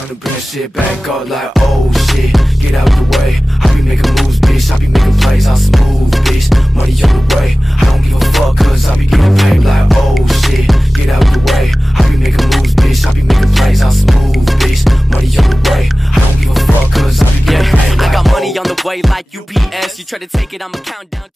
down to bring shit back up like oh shit. Get out the way. I be making moves, bitch. I be making plays, I'm smooth, bitch. Money on the way. I don't give a fuck, cause I be getting paid like oh shit. Get out the way. I be making moves, bitch. I be making plays, I'm smooth, bitch. Money on the way. I don't give a fuck, cause I be getting paid like I got money oh. on the way like UPS. You try to take it, I'ma count down. to-